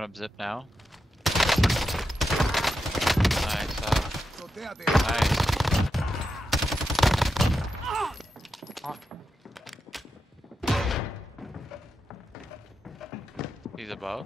Up zip now. Nice. Uh, nice. He's above.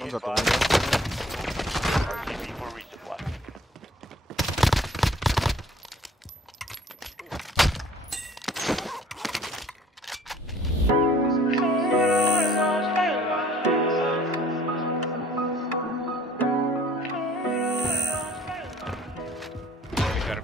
One's at the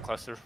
cluster.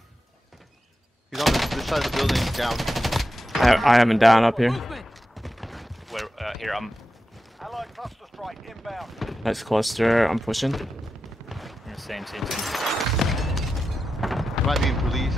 He's on this, this side of the building, down. I, I have him down up here. Where? Uh, here, I'm. Allied cluster strike inbound. Nice cluster. I'm pushing. Yeah, same, same, same. Might be in police.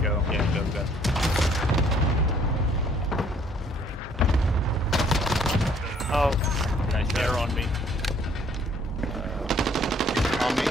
Go. Yeah, go, go. Oh, nice. They're on me. On me.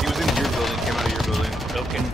He was in your building, came out of your building. Broken.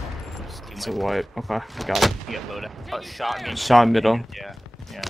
It's a wipe. Okay, I got him. Get loaded. Oh, shot me. Shot middle. Yeah, yeah.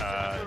Uh,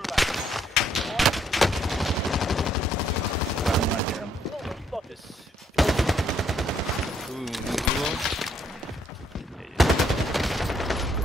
I'm not near him. This- Ooh,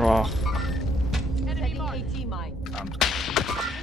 Oh, Enemy AT mine. I'm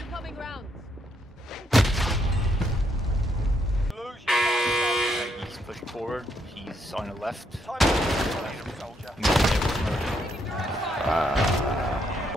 Incoming rounds. Lose your Uh, he's pushed forward. He's on the left. time to.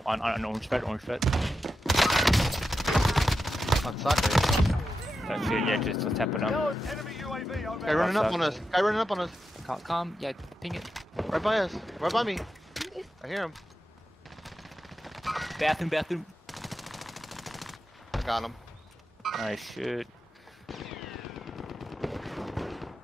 On, on an orange bed, orange bed. On soccer. That's it, yeah, just, just tap it up. Enemy UAV over. Guy running up on us. Guy running up on us. Calm, calm, yeah, ping it. Right by us. Right by me. I hear him. Bathroom, bathroom. I got him. Nice shit.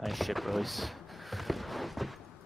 Nice shit, boys.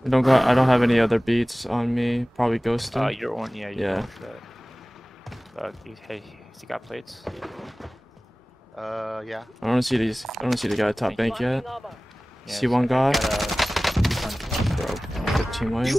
I don't got. I don't have any other beats on me. Probably ghosted. Uh, you're on, yeah, you're Yeah. orange. Uh, he- hey, has he got plates? Uh, yeah. I don't see these. I don't see the guy at top bank yet. Yeah, See one guy? got a- Bro, 15 white.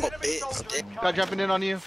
Guy jumping in on you.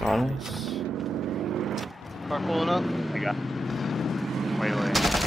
Got him. Car pulling up. I got. Wait, wait. I got-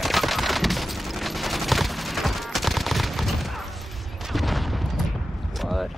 What?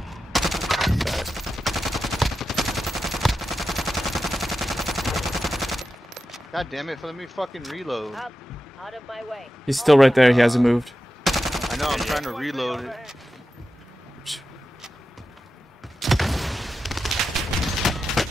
God damn it, let me fucking reload. Up. Out of my way. He's still right there. He hasn't moved. I know, I'm trying to reload it.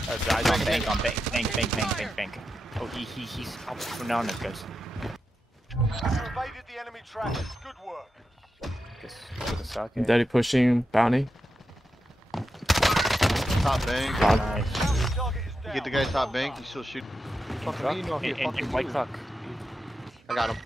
Uh, guys on bank, on bank, bank, bank, bank, bank, bank. Oh, he, he, he's out from down this, guys. Evaded the enemy trackers. Good work. Guess with the socket. Daddy pushing bounty. Top bank. God. Nice. Target is You get the guy top bank, you still shoot. Fucking me, no, In, he fucking white you. truck. I got him.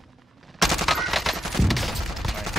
Nice.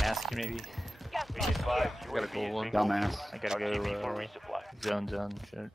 Mask maybe. Be advised, I got a UAV gold one. Dumbass. I gotta go RTB for uh, zone zone shit.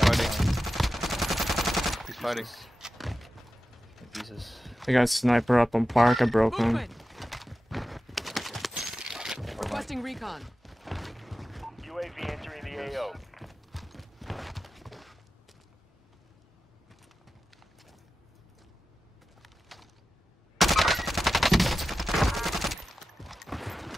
Fighting. He's fighting. Jesus. I got a sniper up on park. I broke him. Requesting recon. UAV entering the AO.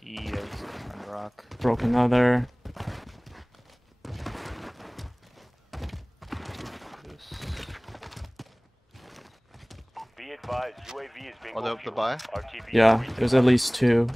See, on rock. Broke another. This. Be advised, UAV is being Oh, they're up to buy? RTB Yeah, there's at least two.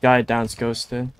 Guy down's ghosted.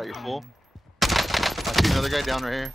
Got your full. I see another guy down right here.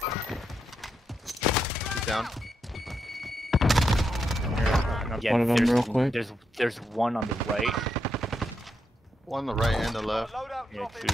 He's down. Yeah, One of 'em there's- real quick. There's there's one on the right. One on the right and the left. Yeah, two.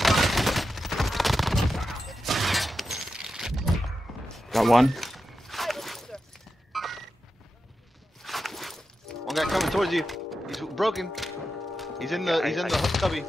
Got one. One guy coming towards you. He's broken. He's in the Yeah, I- he's in I- the cubby.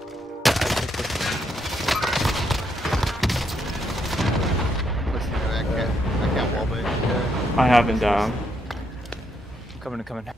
but. Uh, I haven't down. I'm coming, I'm coming.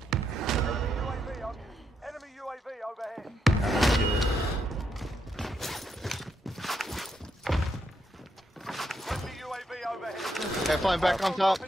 Okay, flying back on top.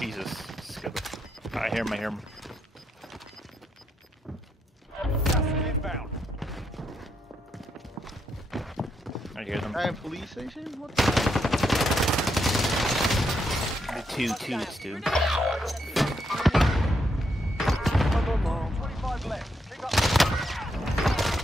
Jesus. I hear him, I hear him. Hear them. Guy in police station? What the? Two, two, it's two. 25 left. Keep up.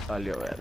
Valió ver.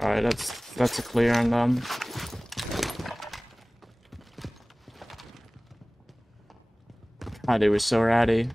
Alright, that's that's a clear on them. God, they were so ratty.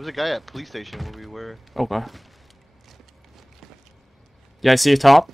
There was a guy at police station where we were. Okay. Yeah, I see you top.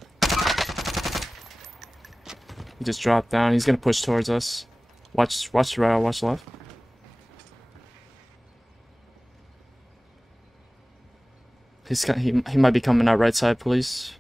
He just dropped down. He's gonna push towards us. Watch, watch right, watch left. He's got, he he might be coming out right side, police.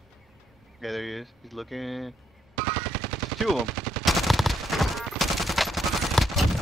Yeah, there he is. He's looking. Two of them.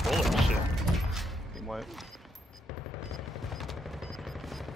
Holy shit. Team white.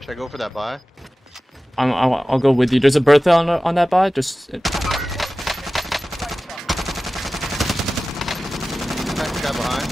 Should I go for that buy? I'm, I'll, I'll go with you. There's a Bertha on on that buy. Just behind.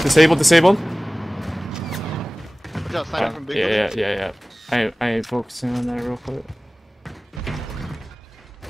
disabled, disabled. Watch out, sniper Uh, from big yeah, yeah, yeah, yeah. I I ain't focusing on that real quick.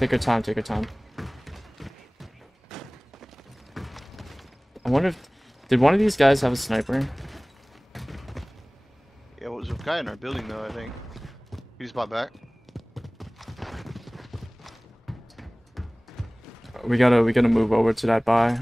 Take your time. Take your time. I wonder if did one of these guys have a sniper? Yeah, well, there's a guy in our building though, I think. He just bought back. We gotta we gotta move over to that buy.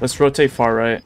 Let's rotate far right.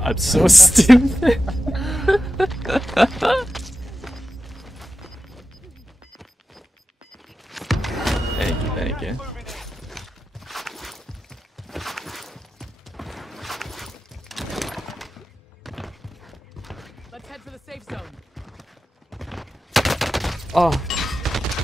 I'm so stupid.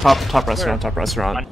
top top restaurant, top restaurant.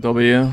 W.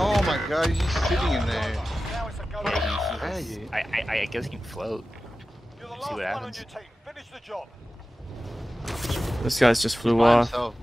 Oh my god, he's just sitting in there. Now it's a go. Yeah, he, he, I, I, I guess he can float. See what happens. your team. Finish the job. This guy's just flew By off. himself.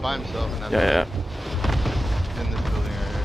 By himself in Yeah, yeah. building. In this building right here.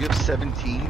You have 17?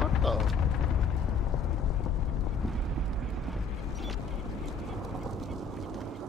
What the?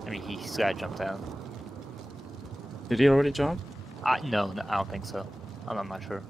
I mean, he, he's gotta jump down. Did he already jump? Uh, no, no, I don't think so. I'm, I'm not sure.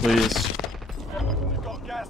Please. Got gas.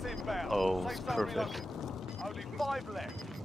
Oh, perfect. Only five left.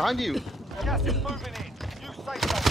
Behind you! Gas is moving in. You safe zone.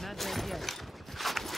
Not dead yet.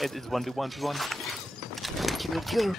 It, it's 1v1, 1v1. Kill, kill.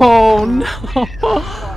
Oh no!